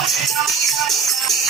よろしくお願いします。